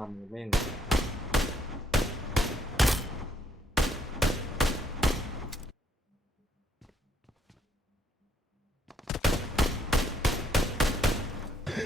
ลำแม่ง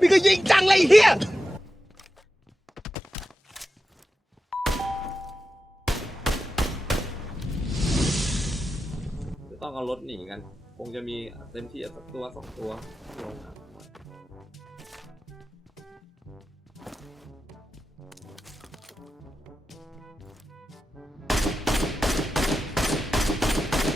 นี่ก็ยิงจังเลยเฮียจะต้องเอารถหนีกัน คงจะมีเต็มที่สักตัวสองตัวลงอะ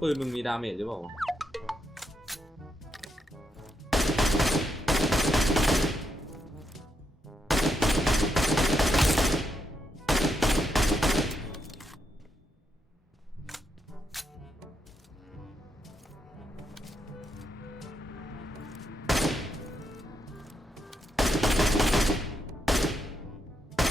ปืนมึงมีดาเมจหรือเปล่าวะ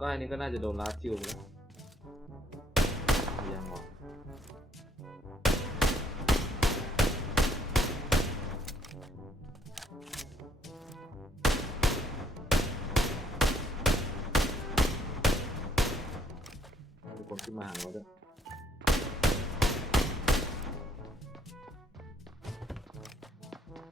ก็อันนี้ก็น่าจะโดนลาสคิวไปแล้ว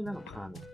ยน่ารำคาญอะ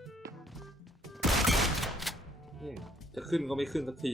เนี่ยจะขึ้นก็ไม่ขึ้นสักที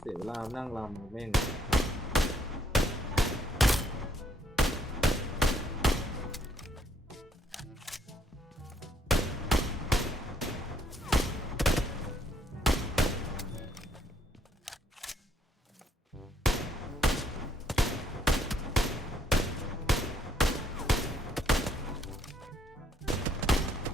เสียเวลานั่งรำแม่ง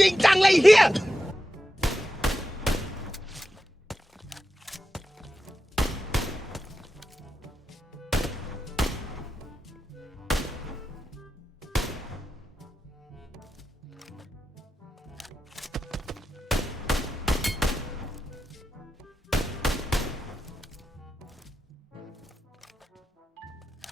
ยิงจังเลยเฮีย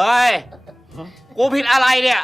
เฮ้ย กูผิดอะไรเนี่ย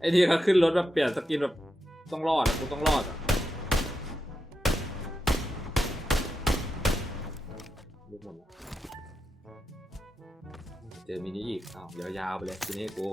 ไอ้ที่เขาขึ้นรถแบบเปลี่ยนสกินแบบต้องรอดอะกูต้องรอดอะลุกหมดละเจอมินิอีกอ้าวยาวๆไปเลยทีนี้กู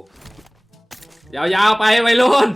ยาวๆไปวัยรุ่น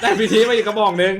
ได้พิธีมาอีกกระบอกหนึ่ง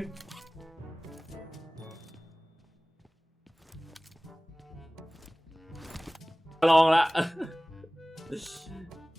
ลองละ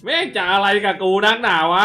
แม่งจะอะไรกับกูนักหนาวะ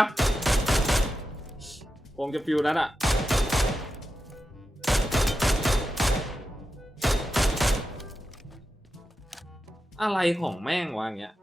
คงจะฟิวนั้นอะอะไรของแม่งวะอย่างเงี้ย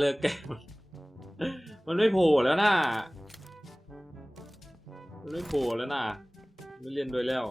เลิกแกล้งมันมันไม่โผล่แล้วน่ะมันไม่โผล่แล้วน่ะไม่เรียนโดวยแล้ว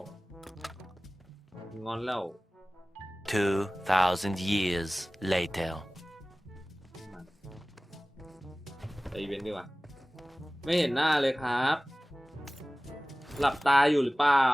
งอนแล้ว 2,000 years later. อีเวนต์ดีกว่า ไม่เห็นหน้าเลยครับ หลับตาอยู่หรือเปล่า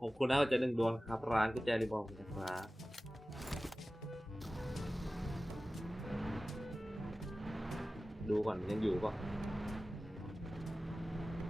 ขอบคุณนะหัวใจหนึ่งดวงครับ ร้านกุญแจรีบอลนะครับ ดูก่อนยังอยู่ป่ะ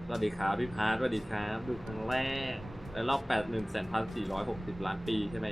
สวัสดีครับพี่พาร์ทสวัสดีครับ ดูครั้งแรกในรอบแปดหนึ่งแสนพันสี่ร้อยหกสิบล้านปีใช่ไหม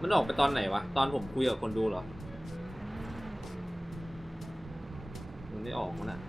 มันออกไปตอนไหนวะ ตอนผมคุยกับคนดูเหรอ มันไม่ออกมันอะ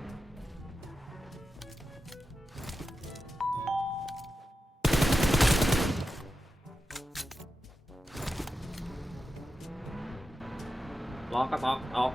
ร้องกระตอกออก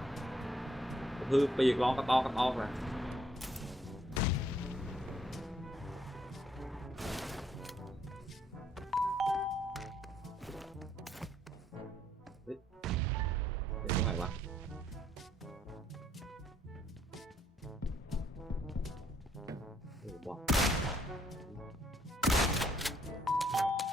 คือปีกร้องกระตอกกระตอกนะ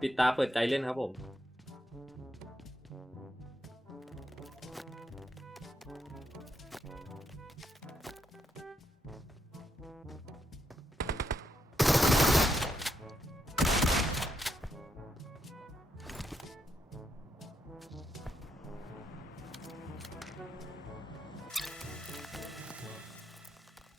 ปิดตาเปิดใจเล่นครับผม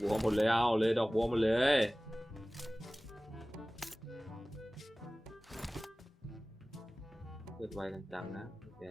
บัวหมดเลยเอาเลยดอกบัวหมดเลยเกิดไวกันจังนะแก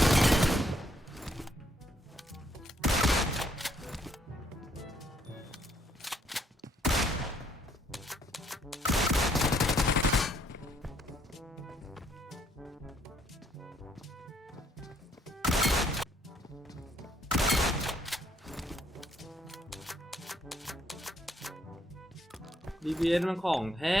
เคบีบีเอมันของแท้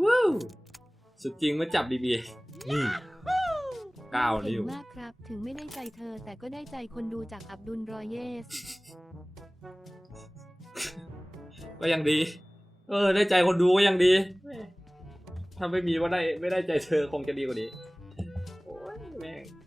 วู้สุดจริงมาจับบีบีนี่เก้าเก่นิ้วงมากครับ ถึงไม่ได้ใจเธอแต่ก็ได้ใจคนดูจากอับดุลรอยเยส ก็ยังดี เออ ได้ใจคนดูก็ยังดี ถ้าไม่มีว่าได้ไม่ได้ใจเธอคงจะดีกว่านี้โอ้ย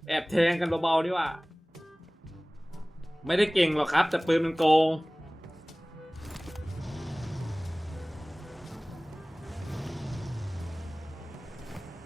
แอบแทงกันเบาๆดีว่า ไม่ได้เก่งหรอกครับ แต่ปืนมันโกง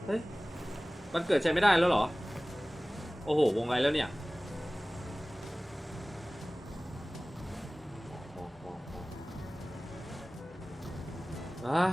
เฮ้ย มันเกิดใช้ไม่ได้แล้วเหรอ โอ้โห วงไรแล้วเนี่ยอ่า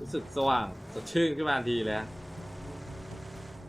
รู้สึกสว่างสดชื่นขึ้นมาทันทีเลยฮะ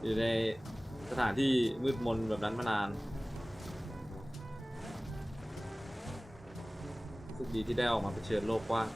อยู่ใน สถานที่มืดมนแบบนั้นมานานสุขดีที่ได้ออกมาเผชิญโลกกว้าง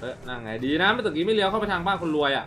เอ๊ะนั่งไงดีนะเมื่อกี้ไม่เลี้ยวเข้าไปทางบ้านคนรวยอะ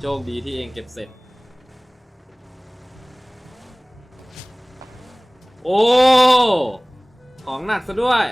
โชคดีที่เองเก็บเสร็จ โอ้ ของหนักซะด้วย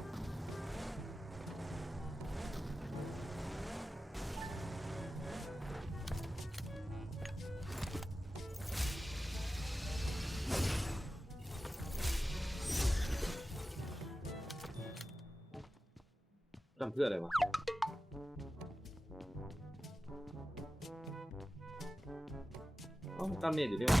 อ้ากำเนิดอยู่นี่วะ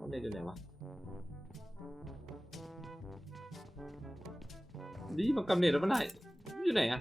กำเนิดอยู่ไหนวะดีมันกำเนิดแล้วมันได้อยู่ไหนอะ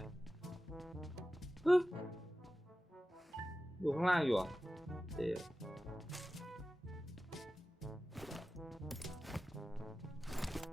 เอ้ออยู่ข้างล่างอยู่อะเดี๋ยว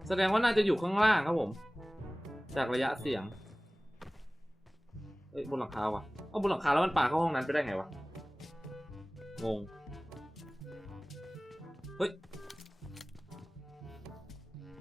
แสดงว่าน่าจะอยู่ข้างล่างครับผม จากระยะเสียง เอ้ยบนหลังคาว่ะ เอาบนหลังคาแล้วมันป่าเข้าห้องนั้นไปได้ไงวะ งง เฮ้ย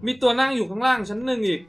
มีตัวนั่งอยู่ข้างล่างชั้นหนึ่งอีก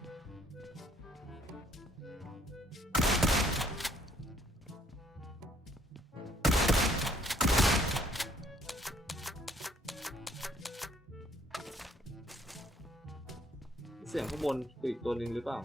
เสียงข้างบนคืออีกตัวหนึ่งหรือเปล่า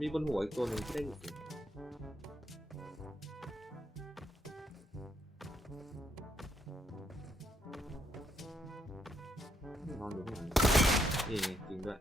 มีบนหัวอีกตัวหนึ่งที่ได้ยินเสียงนอนอยู่ข้างหลังนี่ไงจริงด้วย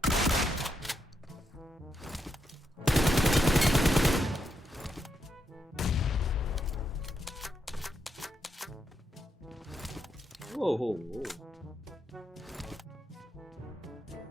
โอ้โหห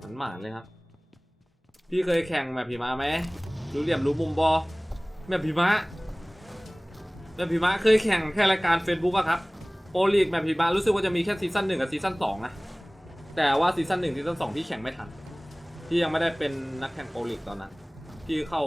มันหมานเลยครับ พี่เคยแข่งแมปผีม้าไหม รู้เหลี่ยมรู้มุมบอแมปผีม้าแมปผีม้าเคยแข่งแค่รายการ Facebook อะครับโปรลีกแมปผีม้ารู้สึกว่าจะมีแค่ซีซั่นหนึ่งกับซีซั่นสองนะแต่ว่าซีซั่นหนึ่งซีซั่นสองพี่แข่งไม่ทันพี่ยังไม่ได้เป็นนักแข่งโปรลีกตอนนั้นพี่เข้า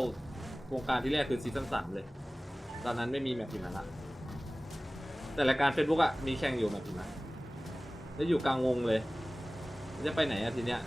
วงการที่แรกคือซีซั่นสามเลย ตอนนั้นไม่มีแมปผีม้าละแต่รายการ Facebook อะมีแข่งอยู่แมปผีม้าแล้วอยู่กลางวงเลย จะไปไหนอะทีเนี้ย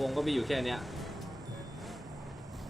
วงก็มีอยู่แค่เนี้ย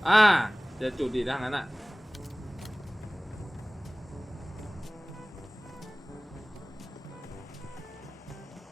อ่าเจอจุดดีทางนั้นอะ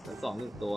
ชั้นสองหนึ่งตัว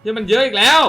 เหี้ยังมันเยอะอีกแล้ว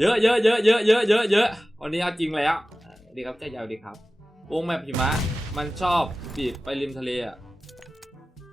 เยอะเยอะเยอะเยอะเยอะเยอะเยอะวันนี้เอาจริงแล้วดีครับใจยาวดีครับ วงแมพหิมะ มันชอบบีบไปริมทะเลอะ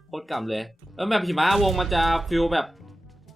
โคตรกำเลยแล้วแมพหิมะวงมันจะฟิลแบบ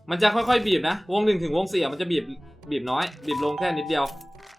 มันจะค่อยๆบีบนะ วงหนึ่งถึงวงสี่มันจะบีบบีบน้อย บีบลงแค่นิดเดียว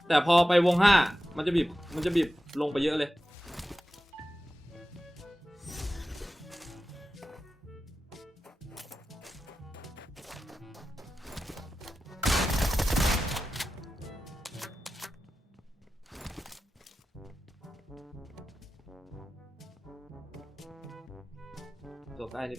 แต่พอไปวงห้ามันจะบีบมันจะบีบลงไปเยอะเลย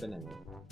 ตัวใกล้นี่เป็นไหนวะ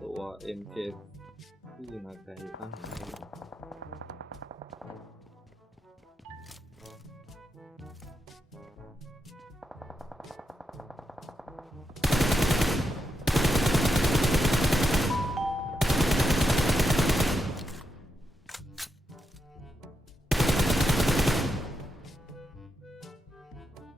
ตัว MK ที่ยิงมาไกลตั้ง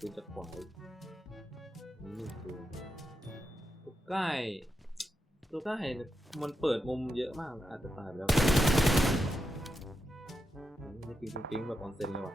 หาส่งปืนจะขวาอีกนี่หนึ่งตัวตัวใกล้ ตัวใกล้เนี่ยมันเปิดมุมเยอะมากนะอาจจะตายแล้วนี่ปิ๊งปิ๊งปิ๊งแบบออนเซนเลยว่ะ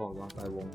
บอกย้อนตายวง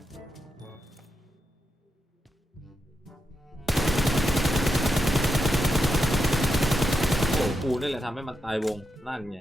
โอ้กูนี่แหละทำให้มันตายวง นั่นไง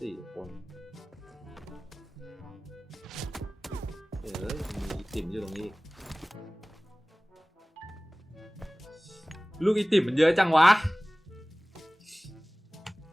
สี่คนเอ้ยมีติ่มอยู่ตรงนี้ ลูกอีติ่มมันเยอะจังวะ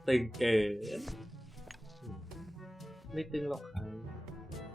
ตึงเกิน ไม่ตึงหรอกครับ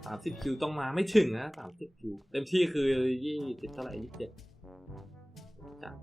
สามสิบคิวต้องมาไม่ถึงนะสามสิบคิว เต็มที่คือยี่สิบเท่าไหร่ยี่สิบเจ็ดจัง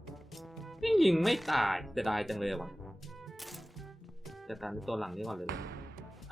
นี่ยิงไม่ตายจะได้จังเลยว่ะจัดการตัวหลังนี้ก่อนเลยเลย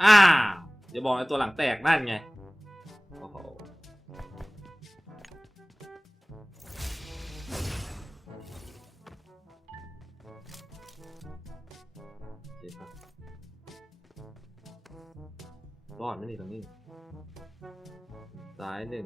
อ้าวอย่าบอกในตัวหลังแตกนั่นไง โอ้โห รอดไหมนี่ตรงนี้ ซ้ายหนึ่ง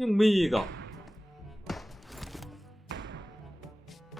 ยังมีอีกอะ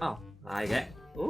อ้าวตายแกแล้วโอ้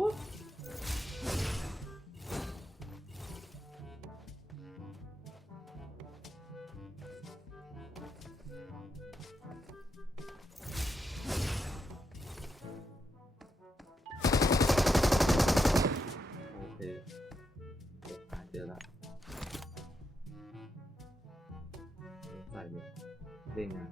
เด้งาน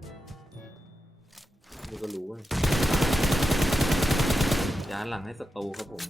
นี่ก็รู้ว่าย้านหลังให้ศัตรูครับผม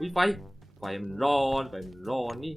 วิไฟ ไฟมันร้อน ไฟมันร้อนนี่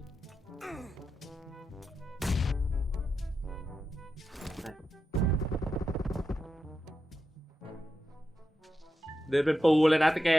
เดินเป็นปูเลยนะตะแก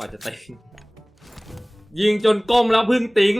ว่าจะต็งยิงจนก้มแล้วพึ่งติง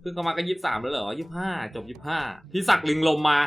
เพิ่งเข้ามาก็ยี่สามแล้วเหรอยี่ห้าจบยี่ห้าพี่ศักดิ์ลิงลมมา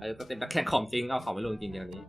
เออก็เต็มนักแข่งของจริงเอาเขาไม่ลงจริงเดี๋ยวนี้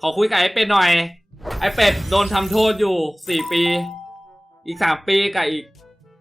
ขอคุยกับไอ้เป็ดหน่อย ไอ้เป็ดโดนทำโทษอยู่สี่ปี อีกสามปีกับอีก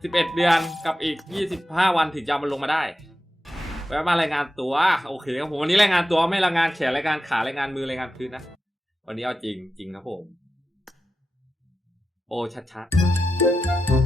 สิบเอ็ดเดือนกับอีกยี่สิบห้าวันถึงจะเอามันลงมาได้แวะมารายงานตัวโอเคครับผมวันนี้รายงานตัวไม่รายงานแขนรายงานขารายงานมือรายงานพื้นนะ วันนี้เอาจริงจริงครับผม โอ้ชัดๆ